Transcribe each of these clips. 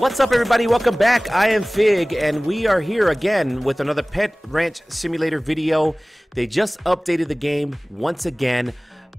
What's up, everybody? Welcome back. I am Fig, and we are here again with another Pet Ranch Simulator video. They just updated the game once again.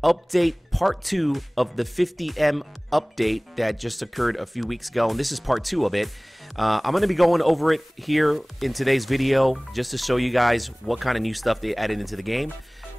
Update part two of the 50M update that just occurred a few weeks ago, and this is part two of it. Uh, I'm going to be going over it here in today's video just to show you guys what kind of new stuff they added into the game.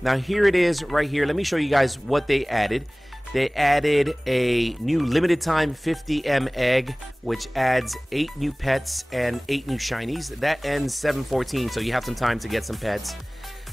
Now, here it is right here. Let me show you guys what they added. They added a new limited time 50M egg, which adds eight new pets and eight new shinies. That ends 714, so you have some time to get some pets.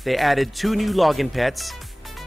They added two new login pets,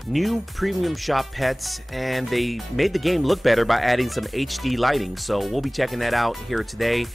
new premium shop pets, and they made the game look better by adding some HD lighting. So we'll be checking that out here today.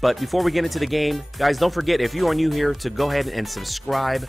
But before we get into the game, guys, don't forget if you are new here to go ahead and subscribe.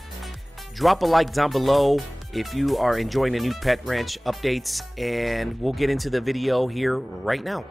Drop a like down below if you are enjoying the new Pet Ranch updates, and we'll get into the video here right now.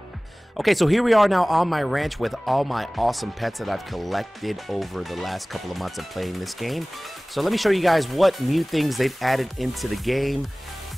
Okay, so here we are now on my ranch with all my awesome pets that I've collected over the last couple of months of playing this game. So let me show you guys what new things they've added into the game.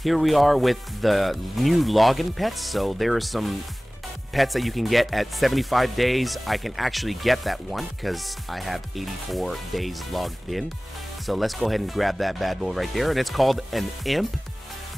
Here we are with the new login pets. So there are some pets that you can get at 75 days. I can actually get that one because I have 84 days logged in. So let's go ahead and grab that bad boy right there. And it's called an imp.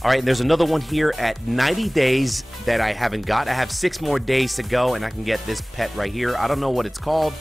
All right, and there's another one here at 90 days that I haven't got. I have six more days to go, and I can get this pet right here. I don't know what it's called,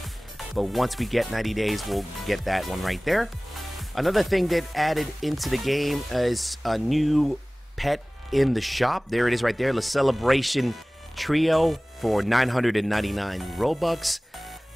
but once we get 90 days, we'll get that one right there. Another thing that added into the game is a new pet in the shop. There it is right there, the Celebration Trio for 999 Robux.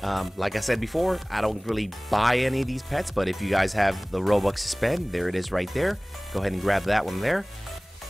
Um, like I said before, I don't really buy any of these pets, but if you guys have the Robux to spend, there it is right there. Go ahead and grab that one there.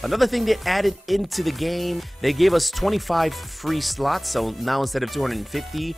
Another thing they added into the game, they gave us 25 free slots. So now instead of 250,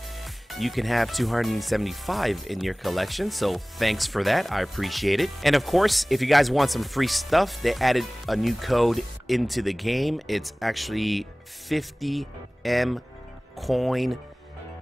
you can have 275 in your collection. So thanks for that. I appreciate it. And of course, if you guys want some free stuff, they added a new code into the game. It's actually 50M coin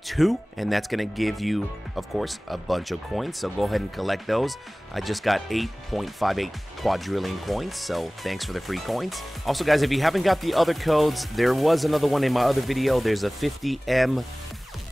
2 and that's going to give you of course a bunch of coins. So go ahead and collect those. I just got 8.58 quadrillion coins so thanks for the free coins. Also guys if you haven't got the other codes there was another one in my other video. There's a 50m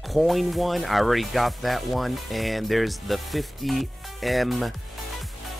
coin one. I already got that one. And there's the 50m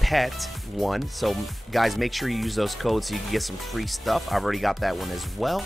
pet one. So guys make sure you use those codes so you can get some free stuff. I've already got that one as well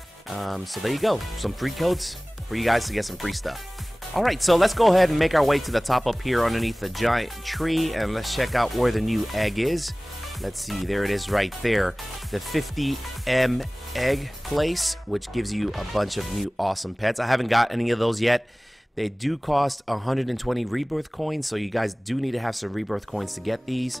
um, so there you go some free codes for you guys to get some free stuff. All right, so let's go ahead and make our way to the top up here underneath the giant tree, and let's check out where the new egg is. Let's see, there it is right there. The 50M egg place, which gives you a bunch of new awesome pets. I haven't got any of those yet. They do cost 120 rebirth coins, so you guys do need to have some rebirth coins to get these.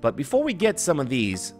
But before we get some of these,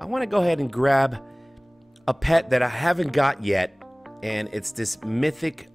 I want to go ahead and grab a pet that I haven't got yet, and it's this mythic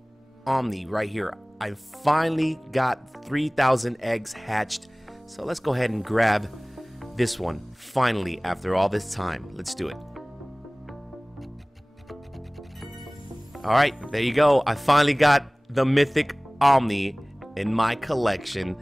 Omni right here. I finally got 3,000 eggs hatched. So let's go ahead and grab this one finally after all this time. Let's do it. All right, there you go. I finally got the Mythic Omni in my collection.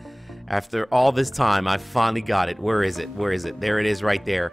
After all this time, I finally got it. Where is it? Where is it? There it is right there.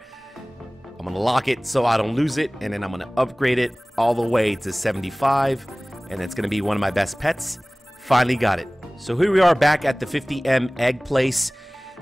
I'm to lock it so I don't lose it, and then I'm to upgrade it all the way to 75 and it's to be one of my best pets. Finally got it. So here we are back at the 50M egg place.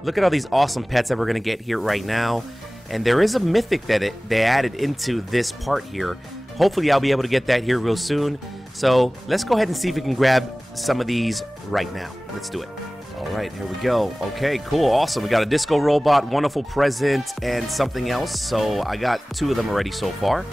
Look at all these awesome pets that we're to get here right now. And there is a mythic that it, they added into this part here. Hopefully I'll be able to get that here real soon. So let's go ahead and see if we can grab some of these right now. Let's do it. All right, here we go. Okay, cool, awesome. We got a disco robot, wonderful present, and something else. So I got two of them already so far.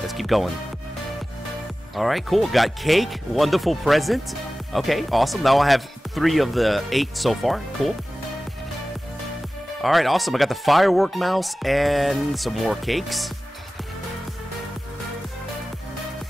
Let's keep going. All right, cool. Got cake. Wonderful present. Okay, awesome. Now I have three of the eight so far. Cool. All right, awesome. I got the firework mouse and some more cakes.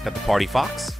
Got the party fox.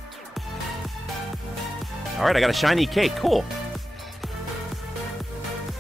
All right, I got a shiny cake. Cool.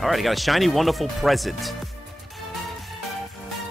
All right, I got a shiny, wonderful present.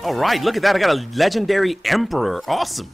All right, look at that. I got a legendary emperor. Awesome.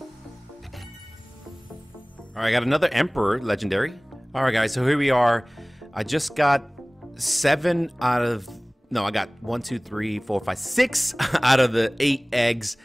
All right, I got another Emperor Legendary. All right, guys, so here we are. I just got seven out of... No, I got one, two, three, four, five, six out of the eight eggs.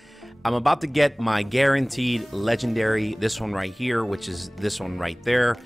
I'm about to get my guaranteed Legendary, this one right here, which is this one right there.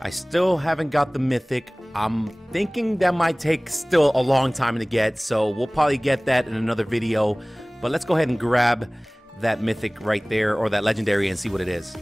I still haven't got the mythic. I'm thinking that might take still a long time to get, so we'll probably get that in another video. But let's go ahead and grab that mythic right there, or that legendary, and see what it is.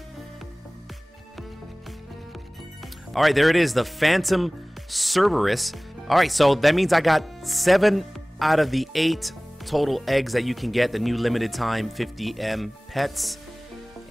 All right, there it is, the Phantom Cerberus. All right, so that means I got seven out of the eight total eggs that you can get, the new limited time 50M pets.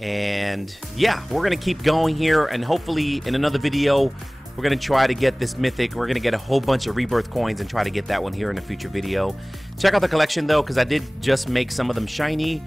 And yeah, we're to keep going here, and hopefully in another video, we're going to try to get this mythic. We're going to get a whole bunch of rebirth coins and try to get that one here in a future video. Check out the collection though, because I did just make some of them shiny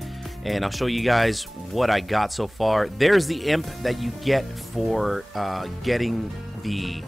and I'll show you guys what I got so far. There's the imp that you get for uh, getting the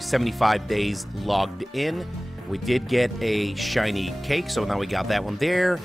75 days logged in. We did get a shiny cake, so now we got that one there.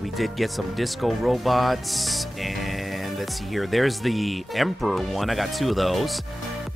We did get some disco robots, and let's see here. There's the emperor one. I got two of those.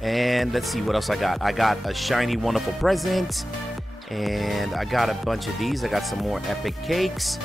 And let's see what else I got. I got a shiny, wonderful present, and I got a bunch of these. I got some more epic cakes.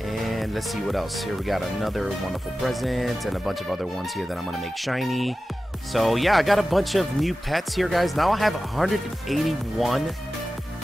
And let's see what else. Here we got another wonderful present and a bunch of other ones here that I'm going to make shiny. So yeah, I got a bunch of new pets here, guys. Now I have 181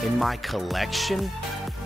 in my collection.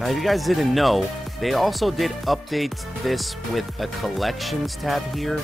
Now, if you guys didn't know, they also did update this with a collections tab here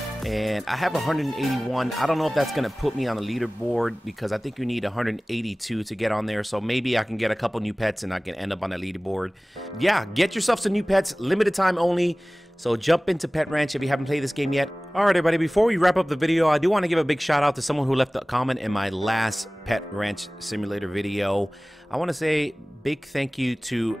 and I have 181. I don't know if that's going to put me on the leaderboard because I think you need 182 to get on there. So maybe I can get a couple new pets and I can end up on the leaderboard. Yeah, get yourself some new pets, limited time only. So jump into Pet Ranch if you haven't played this game yet. All right, everybody, before we wrap up the video, I do want to give a big shout out to someone who left a comment in my last Pet Ranch Simulator video. I want to say big thank you to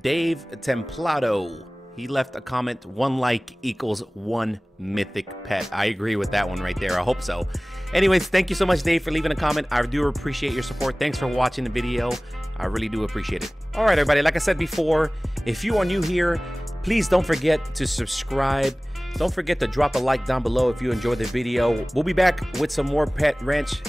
Dave Templado. He left a comment, one like equals one mythic pet. I agree with that one right there. I hope so. Anyways, thank you so much, Dave, for leaving a comment. I do appreciate your support. Thanks for watching the video. I really do appreciate it. All right, everybody, like I said before, if you are new here, please don't forget to subscribe. Don't forget to drop a like down below if you enjoyed the video. We'll be back with some more Pet Ranch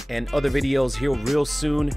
and other videos here real soon.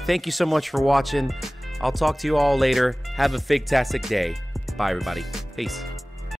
Thank you so much for watching. I'll talk to you all later. Have a fantastic day. Bye, everybody. Peace.